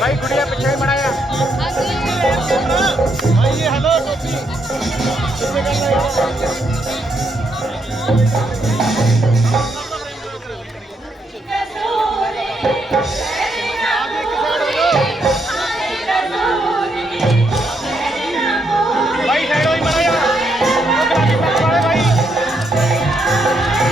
ਭਾਈ ਗੁੜੀਆ ਪਿੱਛੇ ਮੜਾਇਆ।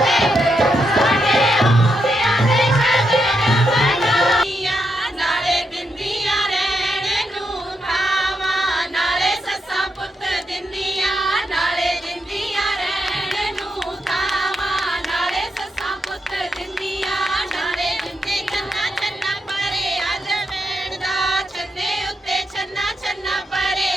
Amém.